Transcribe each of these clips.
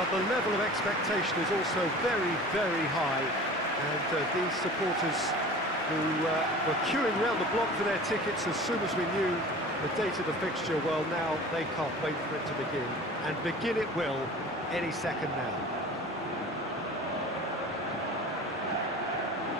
but the level of expectation is also very, very high. And uh, these supporters who uh, were queuing around the block for their tickets as soon as we knew the date of the fixture, well, now they can't wait for it to begin. And begin it will any second now.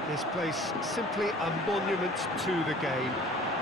This place simply a monument to the game.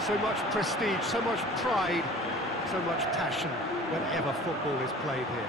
So much prestige, so much pride, so much passion whenever football is played here.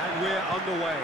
And we're underway.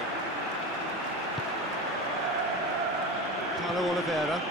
Paulo Oliveira.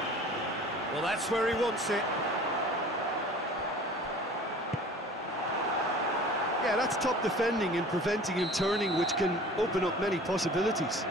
Well, that's where he wants it. Yeah, that's top defending and preventing him turning, which can open up many possibilities.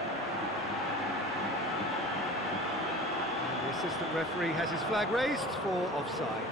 And the assistant referee has his flag raised for offside.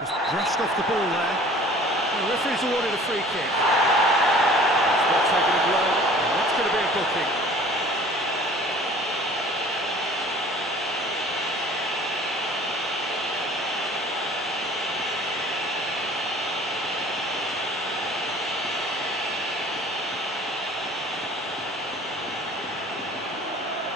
Just brushed off the ball there. The referee's awarded a free kick. It's not taking him long, and that's going to be a booking.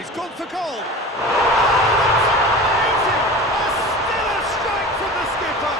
He's gone for goal. Amazing! A stellar strike from the skipper.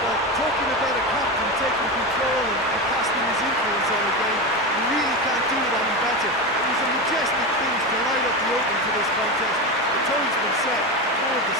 Well, talking about a captain taking control and, and casting his influence on the game, you really can't do it any better. It was a majestic finish to light up the opening to this contest. The tone's been set.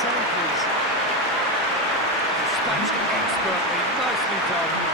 Please. Dispatched expertly, nicely done.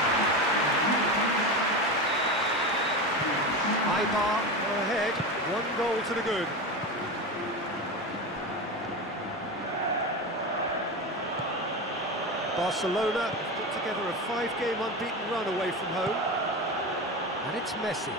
Ahead, one goal to the good. Barcelona put together a five-game unbeaten run away from home. And it's Messi.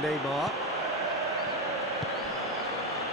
Neymar.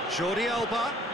Jordi Alba.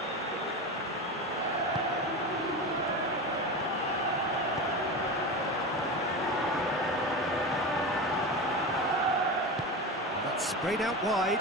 Sprayed out wide.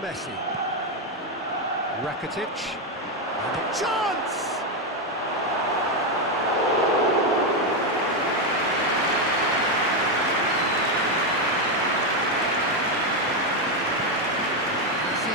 Messi. Rakitic. And a chance!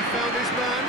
Found his man.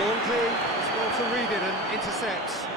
Lenglet as well to read it and intercepts.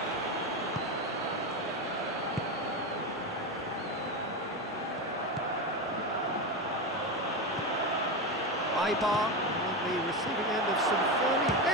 Eibar on the receiving end of some.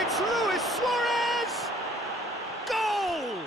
It's Luis Suarez! Goal!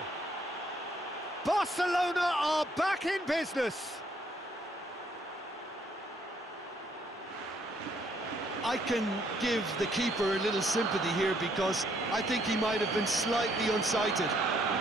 Barcelona are back in business. I can give the keeper a little sympathy here because I think he might have been slightly unsighted.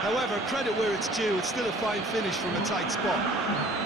However, credit where it's due, it's still a fine finish from a tight spot.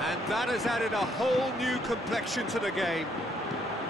And that has added a whole new complexion to the game.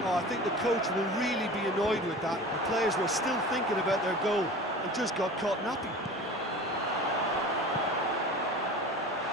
Oh, I think the coach will really be annoyed with that. The players were still thinking about their goal and just got caught napping.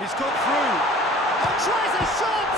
He's got through. And tries a shot!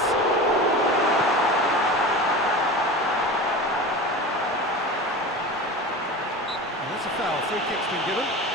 And that's a foul. Free kick's been given.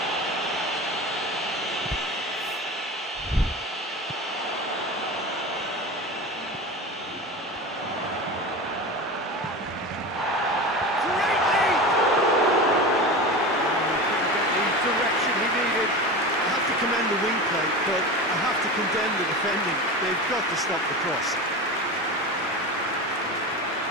But I have to condemn the defending. They've got to stop the cross.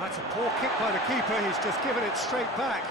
That's a poor kick by the keeper, he's just given it straight back.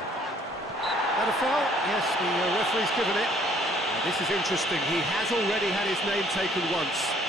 That a foul? Yes, the uh, referee's given it. This is interesting, he has already had his name taken once.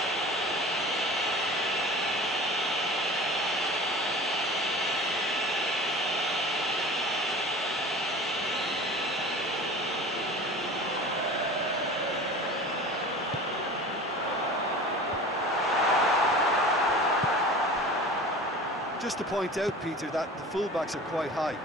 Just to point out, Peter, that the fullbacks are quite high.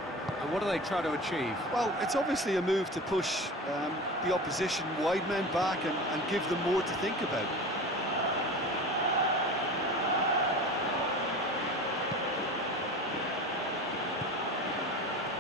And what do they try to achieve? Well, it's obviously a move to push um, the opposition wide men back and, and give them more to think about.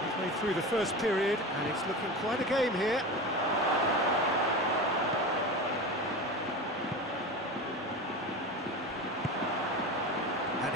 Halfway through the first period, and it's looking quite a game here.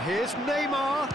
Here's Neymar.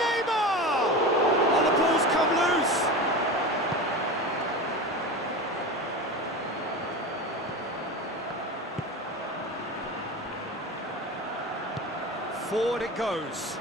Neymar! And the ball's come loose. Forward it goes.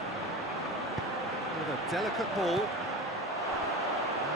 With a delicate ball.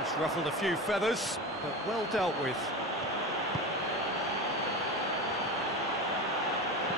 It's ruffled a few feathers, but well dealt with.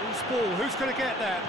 Loose ball, who's going to get that?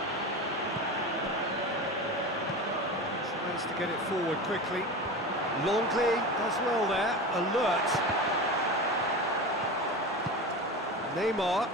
Tries to get it forward quickly. Lenglet does well there, alert. Neymar.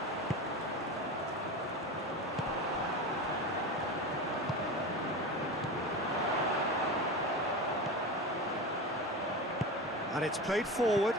And it's played forward.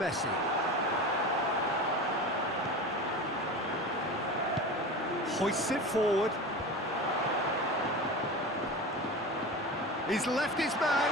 Messi. Hoists it forward. He's left his man.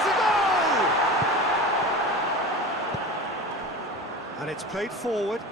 A goal! And it's played forward.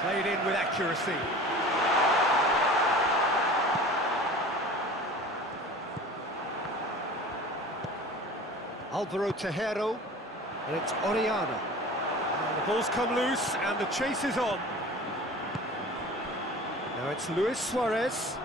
Played in with accuracy. Alvaro Tejero, and it's Orellana. And the ball's come loose, and the chase is on. Now it's Luis Suarez.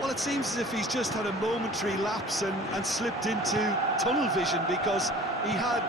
Well, it seems as if he's just had a momentary lapse and, and slipped into tunnel vision because he had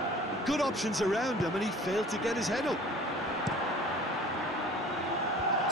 good options around him and he failed to get his head up.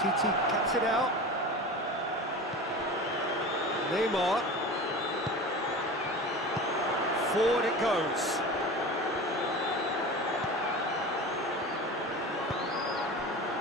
Titi cuts it out. Neymar. Forward it goes.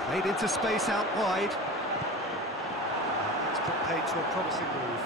Played into space out wide. It's put paid to a promising move.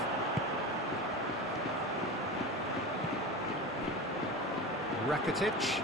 Rakitic.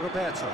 Roberto.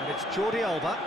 And it's Jordi Alba.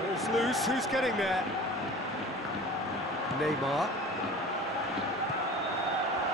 Ball's loose, who's getting there? Neymar.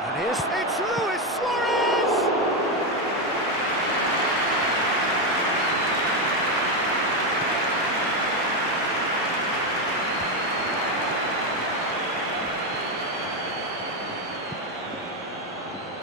And here's... It's Luis Suarez!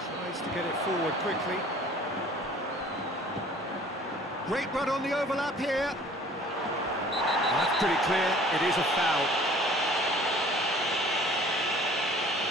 Tries to get it forward quickly. Great run on the overlap here. That's pretty clear, it is a foul.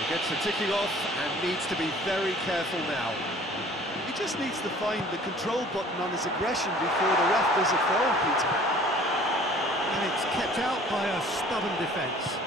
He gets the ticking off and needs to be very careful now. He just needs to find the control button on his aggression before the ref does a foul, him, Peter. And it's kept out by a stubborn defence.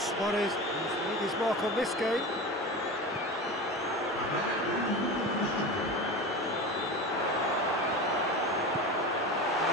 Suarez has made his mark on this game.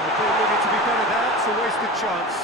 The ball needed to be better there, it's a wasted chance.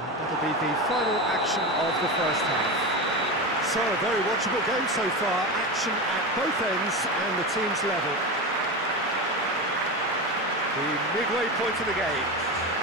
And That'll be the final action of the first half. So, a very watchable game so far, action at both ends and the teams level. The midway point of the game.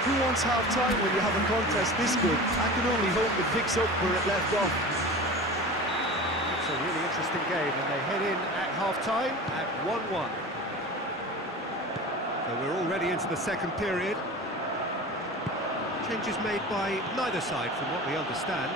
Who wants half-time when you have a contest this good? I can only hope it picks up where it left off. It's a really interesting game, and they head in at half-time at 1-1. So we're already into the second period. Changes made by neither side, from what we understand.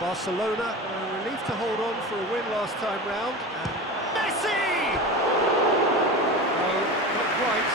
Barcelona were relieved to hold on for a win last time round. And Messi! No, not quite.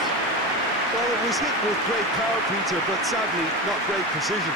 Well, it was hit with great power, Peter, but sadly, not great precision.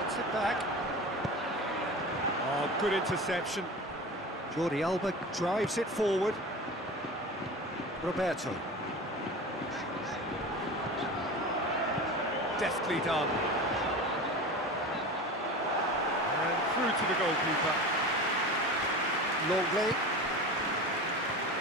Gets it back. Oh, good interception. Jordi Alba drives it forward. Roberto. Deftly done. And through to the goalkeeper. Lenglet.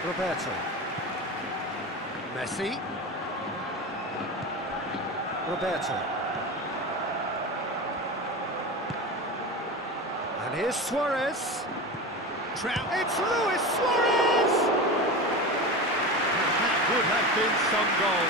Roberto. Messi. Roberto. And here's Suarez. Trout. It's Luis Suarez! That would have been some goal.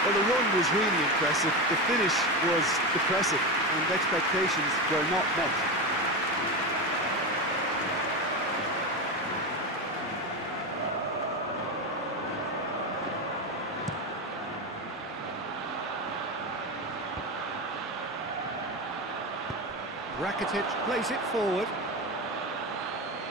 Well, the run was really impressive. The finish was depressive, and expectations were not met. Rakitic plays it forward.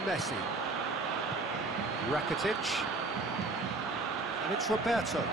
Messi. Rakitic. And it's Roberto.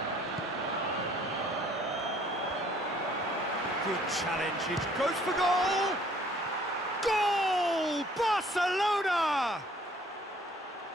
Good challenge. It goes for goal! Goal! Barcelona!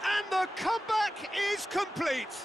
And the comeback is complete.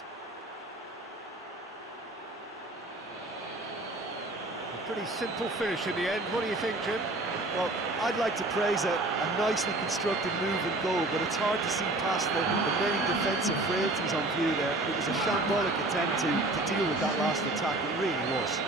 Pretty simple finish in the end. What do you think, Jim? Well, I'd like to praise a, a nicely constructed move and goal, but it's hard to see past the, the many defensive frailties on view there. It was a shambolic attempt to, to deal with that last attack, it really was.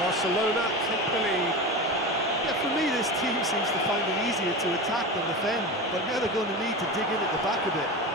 Barcelona take the lead. Yeah, for me, this team seems to find it easier to attack than defend, but now they're going to need to dig in at the back a bit.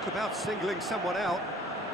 Talk about singling someone out.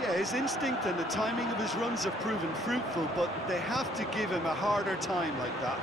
Yeah, his instinct and the timing of his runs have proven fruitful, but they have to give him a harder time like that.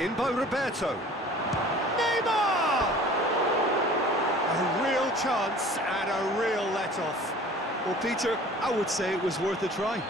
In by Roberto. Neymar! A real chance and a real let-off. Well, Peter, I would say it was worth a try.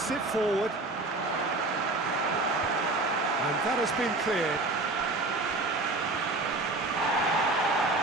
Hoists it forward. And that has been cleared.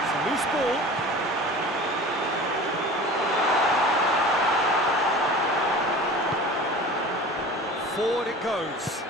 It's a loose ball. Forward it goes.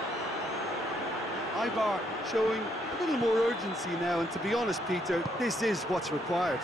Eibar showing a little more urgency now, and to be honest, Peter, this is what's required.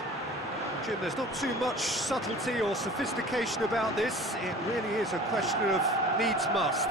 Jim, there's not too much subtlety or sophistication about this. It really is a question of needs must.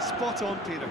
Spot on, Peter.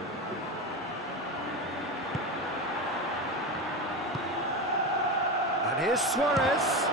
And here's Suarez.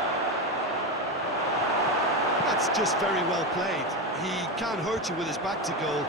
That's just very well played. He can't hurt you with his back to goal,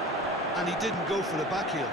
and he didn't go for the back heel.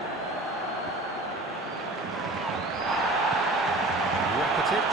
Rakitic.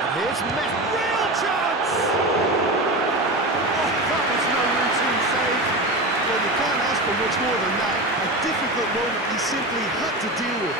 And here's Messi. Real chance! Oh, that was no routine save. Well, you can't ask for much more than that. A difficult moment he simply had to deal with.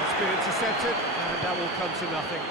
It's been intercepted, and that will come to nothing.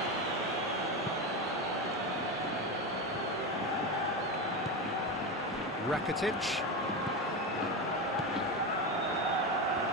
Rakitic.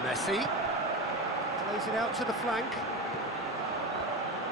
Messi. Plays it out to the flank.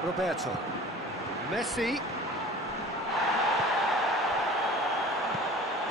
Roberto. Messi.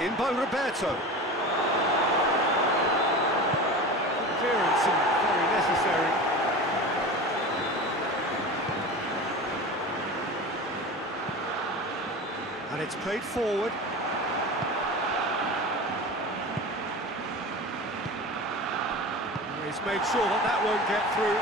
In by Roberto. Clearance and very necessary. And it's played forward. He's made sure that that won't get through.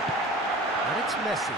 And it's Messi.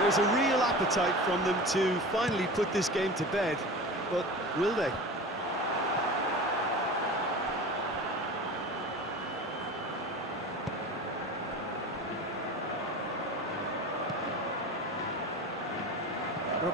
There's a real appetite from them to finally put this game to bed, but will they?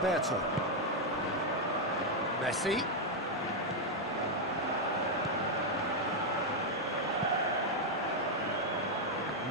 Roberto. Messi.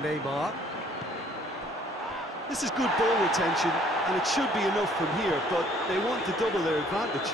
Neymar. This is good ball retention, and it should be enough from here, but they want to double their advantage.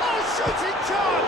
Oh, shooting chance!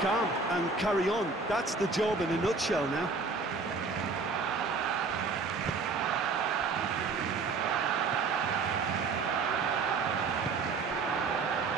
Calm and carry on. That's the job in a nutshell now.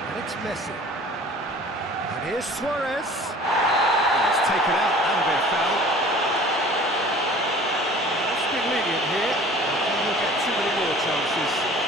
And it's Messi. And here's Suarez. Oh, it's taken out. That'll be a foul. It's been lenient here. I think he'll get too many more chances.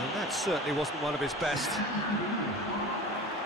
And that certainly wasn't one of his best.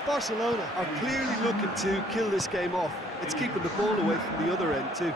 Barcelona are clearly looking to kill this game off. It's keeping the ball away from the other end too.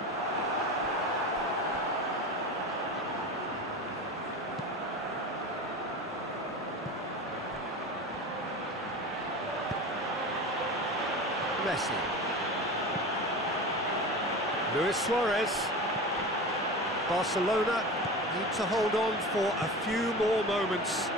Messi. Luis Suarez. Barcelona need to hold on for a few more moments.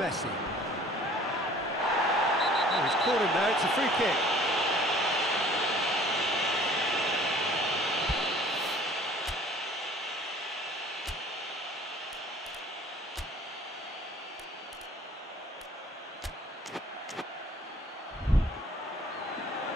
Messi. Oh, he's caught him there, it's a free kick.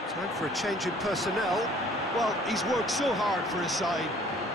Time for a change in personnel. Well, he's worked so hard for his side,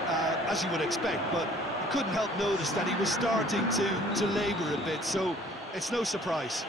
uh, as you would expect, but couldn't help notice that he was starting to, to labour a bit, so it's no surprise.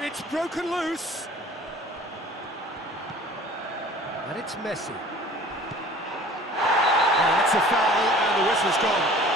It's broken loose. And it's Messi. Oh, that's a foul, and the whistle's gone.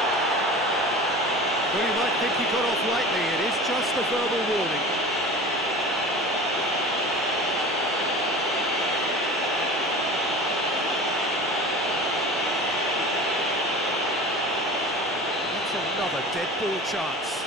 Well, you might think he got off lightly. It is just a verbal warning. That's another dead ball chance.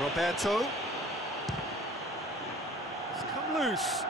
Roberto. It's come loose.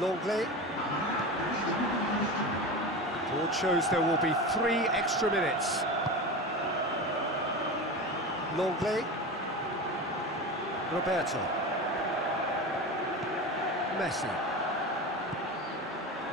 Lenglet. Board shows there will be three extra minutes. Lenglet. Roberto. Messi.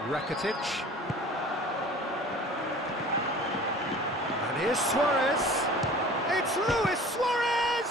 Rakitic. Here's Suarez. It's Luis Suarez!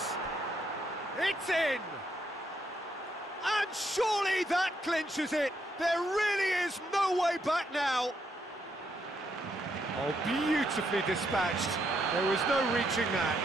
It's in! And surely that clinches it. There really is no way back now. Oh, beautifully dispatched. There was no reaching that.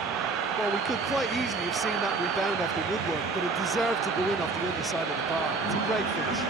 Well, we could quite easily have seen that rebound off the woodwork, but it deserved to go in off the underside of the bar. It's a great finish.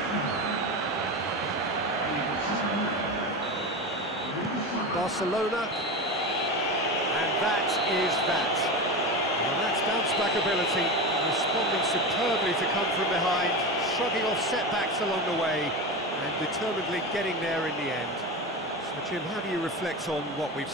Barcelona. And that is that. Well, that's bounce-back ability, responding superbly to come from behind, shrugging off setbacks along the way, and determinedly getting there in the end. So, Jim, how do you reflect on what we've